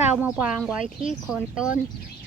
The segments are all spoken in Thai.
เรามาวางไว้ที่โคนต้น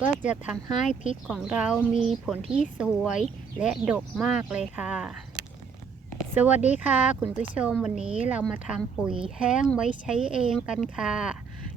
ก็จะทำให้พริกของเรามีผลที่สวยและดกมากเลยค่ะ สวัสดีค่ะ คุณผู้ชมวันนี้เรามาทำปุ๋ยแห้งไว้ใช้เองกันค่ะ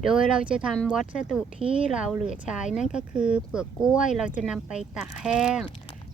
โดยเราจะทำวัสดุที่เราเหลือใช้นั่นก็คือเปลือกกล้วยเราจะนำไปตากแห้ง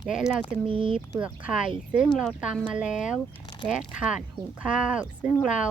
และเราจะมีเปลือกไข่ ซึ่งเราตำมาแล้ว และถ่านหุงข้าว ซึ่งเรา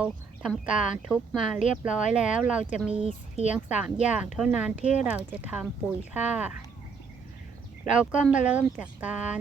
ทำการทุบมาเรียบร้อยแล้ว เราจะมีเพียง 3 อย่าง เท่านั้นที่เราจะทำปุ๋ยค่ะ เราก็มาเริ่มจากการ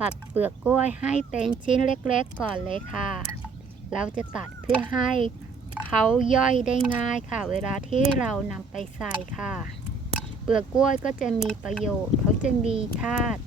ตัดเปลือกกล้วยให้เป็นชิ้นเล็กๆก่อนเลยค่ะ เราจะตัดเพื่อให้เขาย่อยได้ง่ายค่ะ เวลาที่เรานำไปใส่ค่ะ เปลือกกล้วยก็จะมีประโยชน์ จะมีธาตุ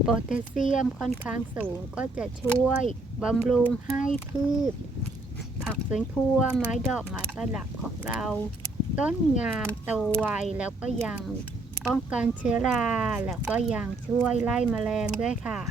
โพแทสเซียมค่อนข้างสูงก็จะช่วยบำรุงให้พืช ผักสวนครัวไม้ดอกไม้ประดับของเรา ต้นงามโตไวแล้วก็ยังป้องกันเชื้อราแล้วก็ยังช่วยไล่แมลงด้วยค่ะ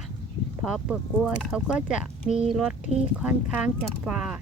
เพราะเปลือกกล้วยเขาก็จะมีรสที่ค่อนข้างจะฝาด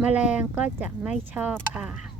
แมลงก็จะไม่ชอบค่ะ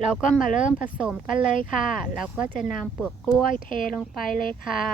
เราก็มาเริ่มผสมกันเลยค่ะ เราก็จะนำเปลือกกล้วยเทลงไปเลยค่ะ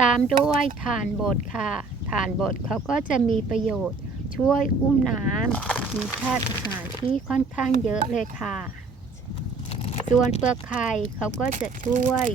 ตามด้วยถ่านบดค่ะ ถ่านบดเขาก็จะมีประโยชน์ช่วยอุ้มน้ำมีธาตุอาหารที่ค่อนข้างเยอะเลยค่ะ ส่วนเปลือกไข่เขาก็จะช่วย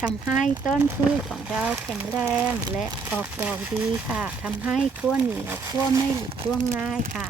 ทำให้ต้นพืชของเราแข็งแรงและออกดอกดีค่ะทำให้ขั้วเหนียวขั้วไม่หลุดร่วง่ายค่ะ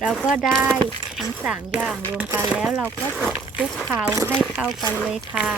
เราก็ได้ทั้งสามอย่างรวมกันแล้วเราก็จะคลุกเคล้าให้เข้ากันเลยค่ะ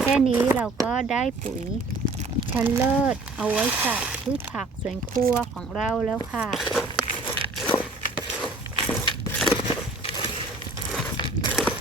แค่นี้เราก็ได้ปุ๋ยชั้นเลิศเอาไว้ใส่พืชผักสวนครัวของเราแล้วค่ะ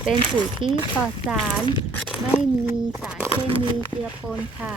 เป็นปุ๋ยที่ปลอดสาร ไม่มีสารเคมีเจือปนค่ะ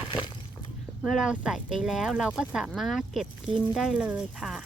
เมื่อเราใส่ไปแล้วเราก็สามารถเก็บกินได้เลยค่ะ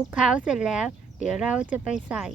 ลุกเคล้าเสร็จแล้ว เดี๋ยวเราจะไปใส่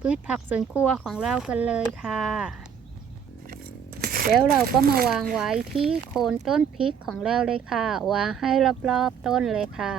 พืชผักสวนครัวของเรากันเลยค่ะ แล้วเราก็มาวางไว้ที่โคนต้นพริกของเราเลยค่ะ วางให้รอบๆต้นเลยค่ะ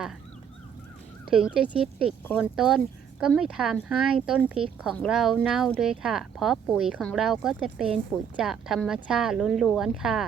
ถึงจะชิดติดโคนต้นก็ไม่ทำให้ต้นพริกของเราเน่าด้วยค่ะ เพราะปุ๋ยของเราก็จะเป็นปุ๋ยจากธรรมชาติล้วนๆค่ะ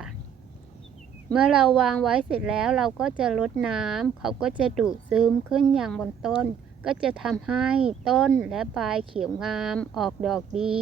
เมื่อเราวางไว้เสร็จแล้วเราก็จะลดน้ำเขาก็จะดูดซึมขึ้นอย่างบนต้น ก็จะทำให้ต้นและใบเขียวงามออกดอกดี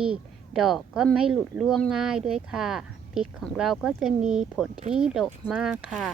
ดอกก็ไม่หลุดร่วงง่ายด้วยค่ะพริกของเราก็จะมีผลที่ดกมากค่ะ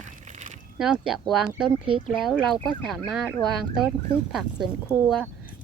นอกจากวางต้นพริกแล้วเราก็สามารถวางต้นพืชผักสวนครัว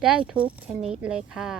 ได้ทุกชนิดเลยค่ะ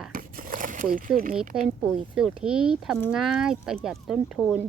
ปุ๋ยสูตรนี้เป็นปุ๋ยสูตรที่ทำง่ายประหยัดต้นทุน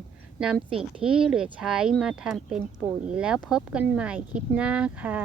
นำสิ่งที่เหลือใช้มาทำเป็นปุ๋ยแล้วพบกันใหม่คลิปหน้าค่ะ